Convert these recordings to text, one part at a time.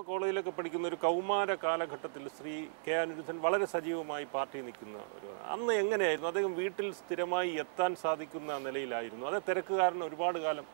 ഇപ്പോൾ കോളേജിലൊക്കെ പഠിക്കുന്ന ഒരു കൗമാര കാലഘട്ടത്തിൽ ശ്രീ കെ അനിരുദ്ധൻ വളരെ സജീവമായി പാർട്ടി നിൽക്കുന്ന ഒരു അന്ന് എങ്ങനെയായിരുന്നു? അദ്ദേഹം വീട്ടിൽ സ്ഥിരമായി എത്താൻ സാധിക്കുന്ന നിലയിലായിരുന്നു. അത് കാരണം ഒരുപാട് കാലം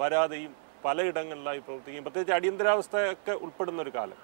വരാതെയും പലയിടങ്ങളിലായി പ്രവർത്തിക്കുകയും പ്രത്യേകിച്ച് അടിയന്തരാവസ്ഥയൊക്കെ ഉൾപ്പെടുന്ന ഒരു കാലം.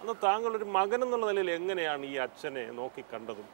അന്ന് താങ്കൾ ഒരു മകൻ എന്നുള്ള നിലയിൽ എങ്ങനെയാണ് ഈ അച്ഛനെ നോക്കിക്കണ്ടതും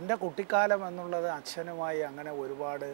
എന്റെ കുട്ടിക്കാലം എന്നുള്ളത് അച്ഛനുമായി അങ്ങനെ ഒരുപാട്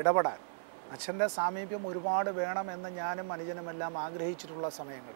ഇടപെടാൻ അച്ഛന്റെ സാമീപ്യം ഒരുപാട് വേണമെന്ന് ഞാനും അനുജനുമെല്ലാം ആഗ്രഹിച്ചിട്ടുള്ള സമയങ്ങൾ.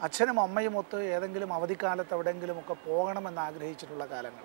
അച്ഛനും അമ്മയും ഒത്ത് ഏതെങ്കിലും അവധിക്കാലത്ത് എവിടെയെങ്കിലുമൊക്കെ പോകണമെന്ന് ആഗ്രഹിച്ചിട്ടുള്ള കാലങ്ങൾ.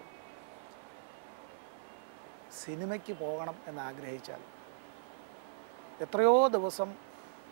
സിനിമയ്ക്ക് പോകണം എന്ന് ആഗ്രഹിച്ചാൽ എത്രയോ ദിവസം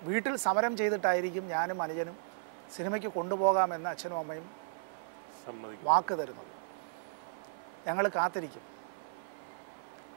വീട്ടിൽ സമരം ചെയ്തിട്ടായിരിക്കും ഞാനും അനുജനും സിനിമയ്ക്ക് കൊണ്ടുപോകാമെന്ന് അച്ഛനും അമ്മയും വാക്ക് തരുന്നത്. ഞങ്ങൾ കാത്തിരിക്കും.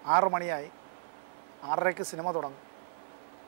ആറു മണിയായി. ആറരയ്ക്ക് സിനിമ തുടങ്ങും.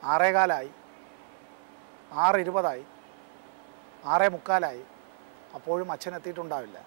ആറേകാലായി. ആറ് ഇരുപതായി ആറേ മുക്കാലായി അപ്പോഴും അച്ഛൻ എത്തിയിട്ടുണ്ടാവില്ല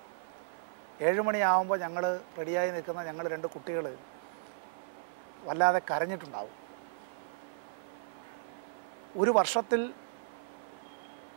ഏഴ് മണിയാവുമ്പോൾ ഞങ്ങൾ റെഡിയായി നിൽക്കുന്ന ഞങ്ങൾ രണ്ട് കുട്ടികൾ വല്ലാതെ കരഞ്ഞിട്ടുണ്ടാവും. ഒരു വർഷത്തിൽ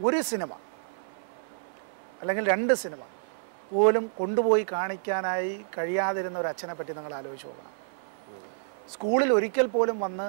ഒരു സിനിമ അല്ലെങ്കിൽ രണ്ട് സിനിമ പോലും കൊണ്ടുപോയി കാണിക്കാനായി കഴിയാതിരുന്ന ഒരു അച്ഛനെ പറ്റി നിങ്ങൾ ആലോചിച്ച് നോക്കണം. സ്കൂളിൽ ഒരിക്കൽ പോലും വന്ന്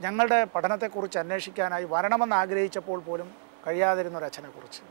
ഞങ്ങളുടെ പഠനത്തെക്കുറിച്ച് അന്വേഷിക്കാനായി വരണമെന്ന് ആഗ്രഹിച്ചപ്പോൾ പോലും കഴിയാതിരുന്ന ഒരു അച്ഛനെക്കുറിച്ച്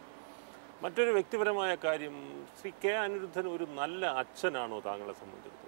മറ്റൊരു വ്യക്തിപരമായ കാര്യം ശ്രീ കെ അനിരുദ്ധൻ ഒരു നല്ല അച്ഛനാണോ താങ്കളെ സംബന്ധിച്ചിടത്തോളം?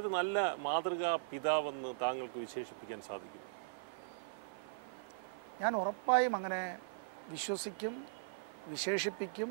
ഒരു നല്ല മാതൃകാ പിതാവെന്ന് താങ്കൾക്ക് വിശേഷിപ്പിക്കാൻ സാധിക്കും ഞാൻ ഉറപ്പായും അങ്ങനെ വിശ്വസിക്കും വിശേഷിപ്പിക്കും.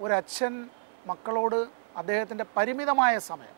ഒരച്ഛൻ മക്കളോട് അദ്ദേഹത്തിന്റെ പരിമിതമായ സമയം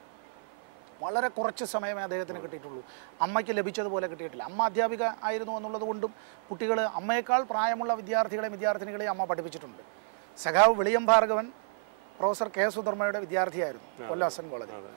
വളരെ കുറച്ച് സമയമേ അദ്ദേഹത്തിന് കിട്ടിയിട്ടുള്ളൂ. അമ്മയ്ക്ക് ലഭിച്ചതുപോലെ കിട്ടിയിട്ടില്ല. അമ്മ അധ്യാപിക ആയിരുന്നു എന്നുള്ളത് കൊണ്ടും കുട്ടികൾ അമ്മയേക്കാൾ പ്രായമുള്ള വിദ്യാർത്ഥികളെയും വിദ്യാർത്ഥിനികളെയും അമ്മ പഠിപ്പിച്ചിട്ടുണ്ട്. സഖാവ് വിളിയം ഭാർഗവൻ പ്രൊഫസർ കെ സുധർമ്മയുടെ വിദ്യാർത്ഥിയായിരുന്നു കൊല്ലാസൻ കോളേജിൽ.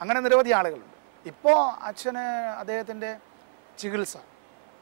അങ്ങനെ നിരവധി ആളുകളുണ്ട്. ഇപ്പോൾ അച്ഛന് അദ്ദേഹത്തിന്റെ ചികിത്സ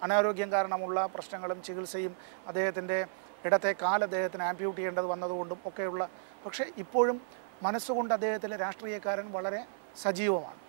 അനാരോഗ്യം കാരണമുള്ള പ്രശ്നങ്ങളും ചികിത്സയും അദ്ദേഹത്തിന്റെ ഇടത്തെ കാൽ അദ്ദേഹത്തിന് ആംപ്യൂട്ട് ചെയ്യേണ്ടത് വന്നതുകൊണ്ടും ഒക്കെയുള്ള പക്ഷേ ഇപ്പോഴും മനസ്സുകൊണ്ട് അദ്ദേഹത്തിലെ രാഷ്ട്രീയക്കാരൻ വളരെ സജീവമാണ്.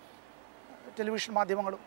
ടെലിവിഷൻ മാധ്യമങ്ങളും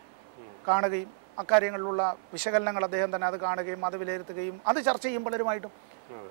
കാണുകയും അക്കാര്യങ്ങളിലുള്ള വിശകലനങ്ങൾ അദ്ദേഹം തന്നെ അത് കാണുകയും അത് വിലയിരുത്തുകയും അത് ചർച്ച ചെയ്യും പലരുമായിട്ടും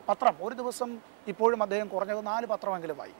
പത്രം. ഒരു ദിവസം ഇപ്പോഴും അദ്ദേഹം കുറഞ്ഞത് നാല് പത്രമെങ്കിലും വായി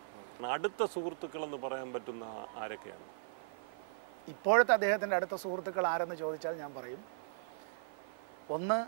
അടുത്ത സുഹൃത്തുക്കൾ എന്ന് പറയാൻ പറ്റുന്ന ആരൊക്കെയാണ്? ഇപ്പോഴത്തെ അദ്ദേഹത്തിന്റെ അടുത്ത സുഹൃത്തുക്കൾ ആരെന്ന് ചോദിച്ചാൽ ഞാൻ പറയും. ഒന്ന്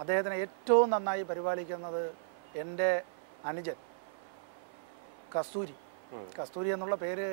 അദ്ദേഹത്തിനെ ഏറ്റവും നന്നായി പരിപാലിക്കുന്നത് എന്റെ അനുജൻ കസ്തൂരി. കസ്തൂരി എന്നുള്ള പേര്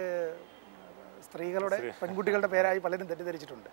സ്ത്രീകളുടെ പെൺകുട്ടികളുടെ പേരായി പലരും തെറ്റിദ്ധരിച്ചിട്ടുണ്ട്.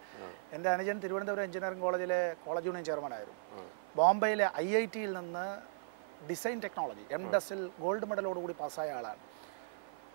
എന്റെ അനുജൻ തിരുവനന്തപുരം എഞ്ചിനീയറിംഗ് കോളേജിലെ കോളേജ് യൂണിയൻ ചെയർമാൻ ആയിരുന്നു. ബോംബെയിലെ ഐ ഐ ടിയിൽ നിന്ന് ഡിസൈൻ ടെക്നോളജി എം ഡസിൽ ഗോൾഡ് മെഡലോടുകൂടി പാസ്സായ ആളാണ്.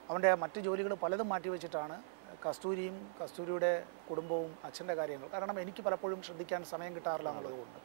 അവന്റെ മറ്റ് ജോലികൾ പലതും മാറ്റിവെച്ചിട്ടാണ് കസ്തൂരിയും കസ്തൂരിയുടെ കുടുംബവും അച്ഛന്റെ കാര്യങ്ങൾ. കാരണം എനിക്ക് പലപ്പോഴും ശ്രദ്ധിക്കാൻ സമയം കിട്ടാറില്ല എന്നുള്ളതുകൊണ്ട്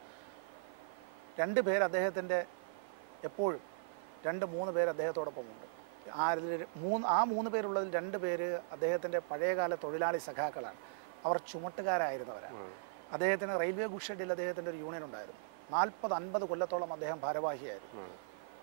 രണ്ട് പേര് അദ്ദേഹത്തിന്റെ എപ്പോഴും രണ്ട് മൂന്ന് പേര് അദ്ദേഹത്തോടൊപ്പമുണ്ട്. ആ അതിൽ മൂന്ന് ആ മൂന്ന് പേരുള്ളതിൽ രണ്ട് പേര് അദ്ദേഹത്തിന്റെ പഴയകാല തൊഴിലാളി സഖാക്കളാണ്. അവർ ചുമട്ടുകാരായിരുന്നവരാണ്. അദ്ദേഹത്തിന് റെയിൽവേ ഗുഷഡിൽ ഷെഡിൽ അദ്ദേഹത്തിന്റെ ഒരു യൂണിയൻ ഉണ്ടായിരുന്നു. നാൽപ്പത് അൻപത് കൊല്ലത്തോളം അദ്ദേഹം ഭാരവാഹിയായിരുന്നു.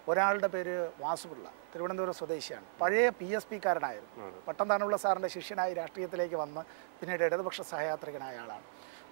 ഒരാളുടെ പേര് വാസുപിള്ള തിരുവനന്തപുരം സ്വദേശിയാണ്. പഴയ പി എസ് പിക്കാരനായിരുന്നു. കാരനായിരുന്നു പട്ടംതാനുള്ള സാറിന്റെ ശിഷ്യനായി രാഷ്ട്രീയത്തിലേക്ക് വന്ന് പിന്നീട് ഇടതുപക്ഷ സഹയാത്രികനായ ആളാണ്.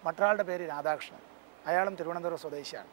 മറ്റൊരാളുടെ പേര് രാധാകൃഷ്ണൻ. അയാളും തിരുവനന്തപുരം സ്വദേശിയാണ്.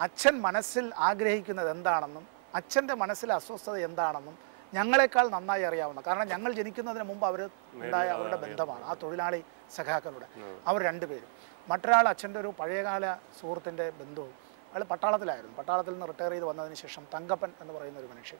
അച്ഛൻ മനസ്സിൽ ആഗ്രഹിക്കുന്നത് എന്താണെന്നും അച്ഛന്റെ മനസ്സിലെ അസ്വസ്ഥത എന്താണെന്നും ഞങ്ങളെക്കാൾ നന്നായി അറിയാവുന്ന കാരണം ഞങ്ങൾ ജനിക്കുന്നതിന് മുമ്പ് അവർ ഉണ്ടായ അവരുടെ ബന്ധമാണ് ആ തൊഴിലാളി സഖാക്കളുടെ. അവർ രണ്ടുപേരും. മറ്റൊരാൾ അച്ഛന്റെ ഒരു പഴയകാല സുഹൃത്തിന്റെ ബന്ധുവും അയാൾ പട്ടാളത്തിലായിരുന്നു. പട്ടാളത്തിൽ നിന്ന് റിട്ടയർ ചെയ്ത് വന്നതിന് ശേഷം തങ്കപ്പൻ എന്ന് പറയുന്ന ഒരു മനുഷ്യൻ.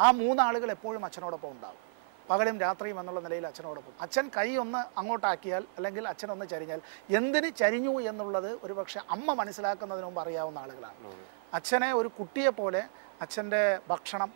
ആ മൂന്നാളുകൾ എപ്പോഴും അച്ഛനോടൊപ്പം ഉണ്ടാവും. പകലും രാത്രിയും എന്നുള്ള നിലയിൽ അച്ഛനോടൊപ്പം. അച്ഛൻ കൈ ഒന്ന് അങ്ങോട്ടാക്കിയാൽ അല്ലെങ്കിൽ അച്ഛൻ ഒന്ന് ചരിഞ്ഞാൽ എന്തിന് ചരിഞ്ഞു എന്നുള്ളത് ഒരുപക്ഷെ അമ്മ മനസ്സിലാക്കുന്നതിന് മുമ്പ് അറിയാവുന്ന ആളുകളാണ്. അച്ഛനെ ഒരു കുട്ടിയെ പോലെ അച്ഛന്റെ ഭക്ഷണം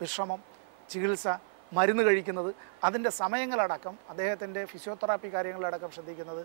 വിശ്രമം ചികിത്സ മരുന്ന് കഴിക്കുന്നത് അതിന്റെ സമയങ്ങളടക്കം അദ്ദേഹത്തിന്റെ ഫിസിയോതെറാപ്പി കാര്യങ്ങളടക്കം ശ്രദ്ധിക്കുന്നത്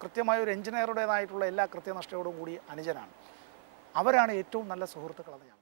കൃത്യമായ ഒരു എഞ്ചിനീയറുടേതായിട്ടുള്ള എല്ലാ കൃത്യനിഷ്ഠയോടും കൂടി അനുജനാണ് അവരാണ് ഏറ്റവും നല്ല സുഹൃത്തുക്കളെന്ന് ഞാൻ.